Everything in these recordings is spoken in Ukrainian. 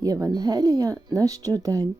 Євангелія на щодень,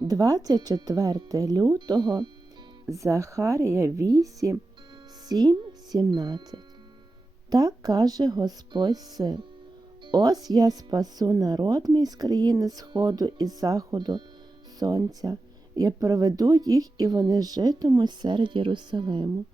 24 лютого, Захарія 8, 7, 17. Так каже Господь сил. Ось я спасу народ мій з країни сходу і заходу сонця. Я приведу їх, і вони житимуть серед Єрусалиму.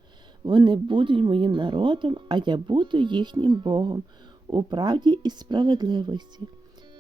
Вони будуть моїм народом, а я буду їхнім Богом у правді і справедливості.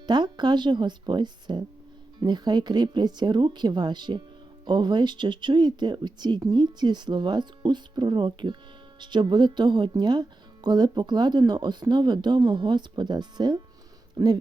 Так каже Господь сил. Нехай кріпляться руки ваші, о ви, що чуєте в ці дні ці слова з уст пророків, що були того дня, коли покладено основи дому Господа сил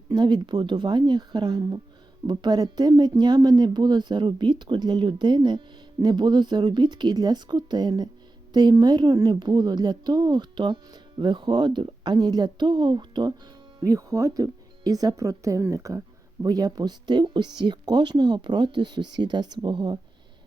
на відбудування храму, бо перед тими днями не було заробітку для людини, не було заробітки для скотини, та й миру не було для того, хто виходив, ані для того, хто виходив і за противника, бо я пустив усіх кожного проти сусіда свого.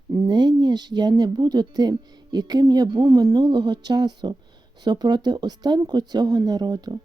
Нині ж я не буду тим, яким я був минулого часу, супроти останку цього народу.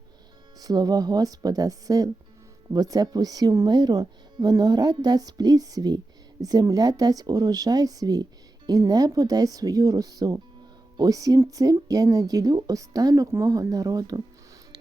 Слова Господа сил, бо це посів миру, виноград дасть плід свій, земля дасть урожай свій, і небо дасть свою росу. Усім цим я наділю останок мого народу.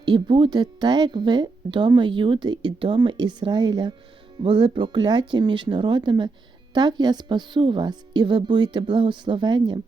І буде так, як ви, дома Юди і дома Ізраїля, були прокляття між народами, так я спасу вас, і ви будете благословенням.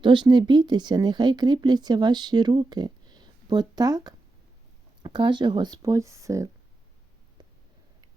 Тож не бійтеся, нехай кріпляться ваші руки, бо так каже Господь сил.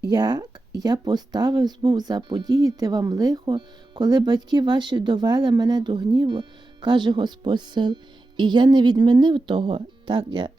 Як я поставив був заподіяти вам лихо, коли батьки ваші довели мене до гніву, каже Господь сил, і я не відмінив того, так я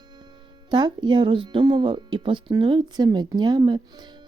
так я роздумував і постановив цими днями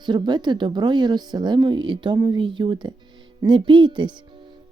зробити добро Єрусалимові і домові Юди. Не бійтесь,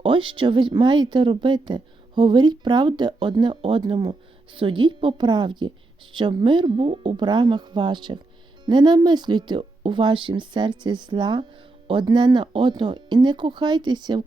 ось що ви маєте робити. Говоріть правди одне одному, судіть по правді, щоб мир був у брамах ваших. Не намислюйте у вашім серці зла одне на одного і не кохайтеся в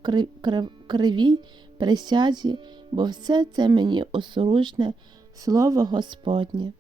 кривій присязі, бо все це мені осоружне слово Господнє.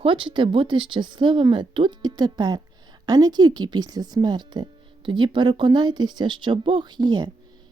Хочете бути щасливими тут і тепер, а не тільки після смерти. Тоді переконайтеся, що Бог є.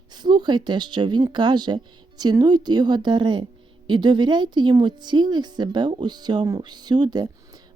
Слухайте, що Він каже, цінуйте Його дари і довіряйте йому цілих себе усьому, всюди,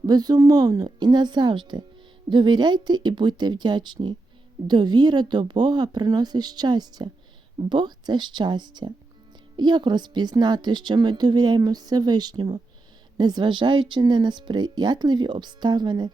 безумовно і назавжди. Довіряйте і будьте вдячні. Довіра до Бога приносить щастя. Бог це щастя. Як розпізнати, що ми довіряємо Всевишньому, незважаючи не на сприятливі обставини,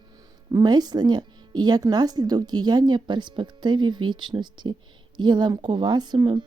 мислення і як наслідок діяння перспективі вічності, є ламковасовим,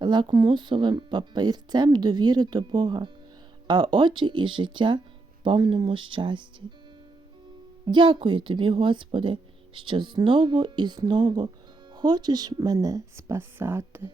лакмусовим папірцем довіри до Бога, а очі і життя в повному щасті. Дякую тобі, Господи, що знову і знову хочеш мене спасати.